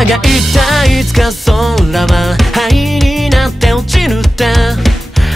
輝いたいつか空は灰になって落ちるって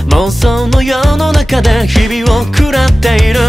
妄想の世の中で日々を食らっている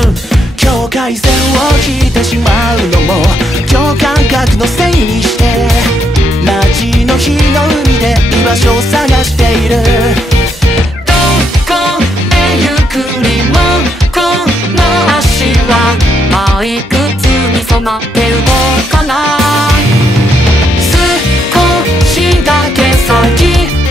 境界線を引いてしまうのも共感覚のせいにして街の日の海で今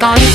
gone.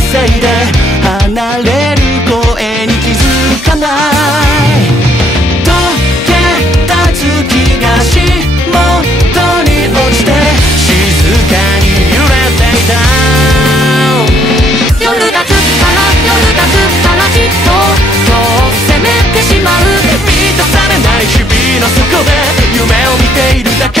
夢を見ているだけ。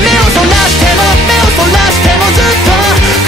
目をそらしても目をそらしてもずっと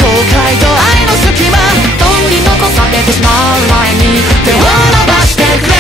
後悔と愛の隙間取り残されてしまう前に。手を伸ばしてくれ。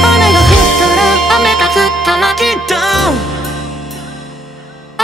雨が降ったら雨が降ったらきっと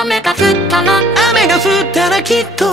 雨が降ったら雨が降ったらきっと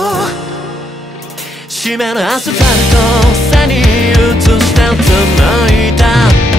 湿るアスファルトさに映したつもいた。